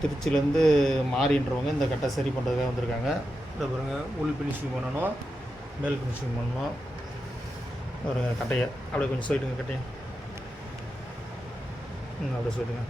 திருச்சியிலேருந்து மாறின்றவங்க இந்த கட்டை சரி பண்ணுறதுக்காக வந்திருக்காங்க. இந்த பாருங்க உள் ஃபினிஷிங் பண்ணணும் மேல் ஃபினிஷிங் பண்ணணும். ஒரு கட்டையை. அப்படியே கொஞ்சம் சொல்லிட்டுங்க கட்டையை. ம் அப்படியே சொல்லிட்டுங்க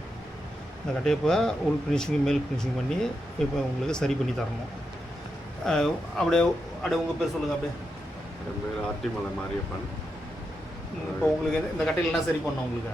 இந்த கட்டையை இப்போ உள் ஃபினிஷிங் மேல் ஃபினிஷிங் பண்ணி இப்போ உங்களுக்கு சரி பண்ணி தரணும். அப்படியே அப்படியே உங்கள் பேர் சொல்லுங்கள் அப்படியே. என் பேர் ஆட்டிமலை மாரியப்பன். இப்போ உங்களுக்கு இந்த- இந்த கட்டையில் என்ன சரி பண்ணணும் உங்களுக்கு.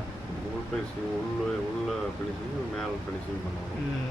உள் ஃபினிஷிங் உள்ள உள்ள ஃபினிஷிங் மேல் ஃபினிஷிங் பண்ணுவோம்.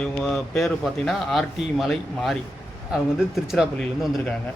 இவங்க பேர் பார்த்தீங்கன்னா ஆர்டி மலை மாறி அவங்க வந்து திருச்சிராப்பள்ளியிலேருந்து வந்திருக்காங்க.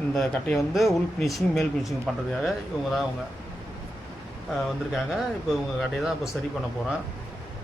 இந்த கட்டையை வந்து உள் ஃபினிஷிங் மேல் ஃபினிஷிங் பண்ணுறதுக்காக இவங்க தான் அவங்க வந்திருக்காங்க. இப்போ இவங்க கட்டையை தான் இப்போ சரி பண்ண போகிறேன்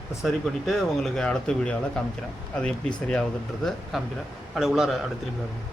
இப்போ சரி பண்ணிவிட்டு உங்களுக்கு அடுத்த வீடியோவில் காமிக்கிறேன். அது எப்படி சரியாகுதுன்றது காமிக்கிறேன். அப்படியே உள்ளார அடுத்த திரும்பி வருங்க.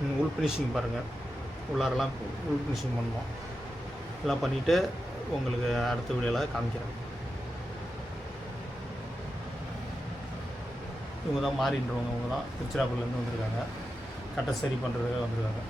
ம், உள் ஃபினிஷிங் பாருங்கள் உள்ளாரெல்லாம் உள் ஃபினிஷிங் பண்ணணும் எல்லாம் பண்ணிவிட்டு உங்களுக்கு அடுத்த வீடியோவில் காமிக்கிறேன். இவங்க தான் மாறின்றவங்க இவங்க தான் திருச்சிராப்பள்ளிலேருந்து வந்திருக்காங்க. கட்டை சரி பண்ணுறதுக்காக வந்திருக்காங்க.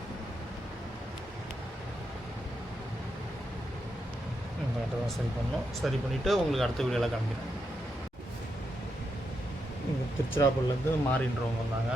கட்டை தான் சரி பண்ணோம் சரி பண்ணிவிட்டு உங்களுக்கு அடுத்த வீடியோவில் காமிக்கிறேன். இங்கே திருச்சிராப்பள்ளிலேருந்து மாறின்றவங்க வந்தாங்க.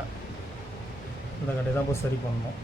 இந்த கட்டை தான் போய் சரி பண்ணணும்.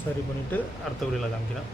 சரி பண்ணிவிட்டு அடுத்த வீடியோவில் காமிக்கிறேன்.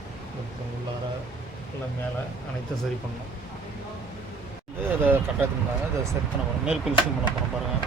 உள்ளார எல்லாம் மேலே அனைத்தும் சரி பண்ணணும். வந்து அதை கரெக்டாக அதை சரி பண்ண போகிறோம் மேல் ஃபினிஷிங் பண்ண போகிறோம் பாருங்கள்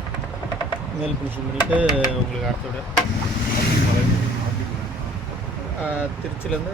மேல் ஃபினிஷிங் பண்ணிவிட்டு உங்களுக்கு அடுத்த விட திருச்சியிலேருந்து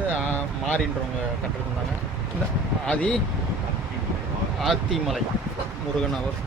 மாறின்றவங்க கட்டிருந்தாங்க இல்லை ஆதி ஆத்திமலை முருகன் அவர்.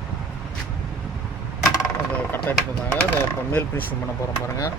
அதை கட்டாட்டு இருந்தாங்க அதை இப்போ மேல் ஃபினிஷிங் பண்ண போகிறோம் பாருங்கள்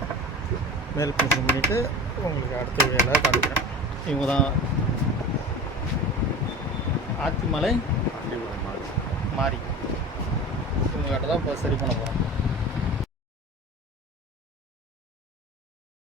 மேல் ஃபினிஷிங் பண்ணிவிட்டு உங்களுக்கு அடுத்த வீடியோவில் காமிக்கிறேன். இவங்க தான் ஆத்திமலை மாறி. இவங்ககிட்ட தான் இப்போ சரி பண்ண போகிறோம்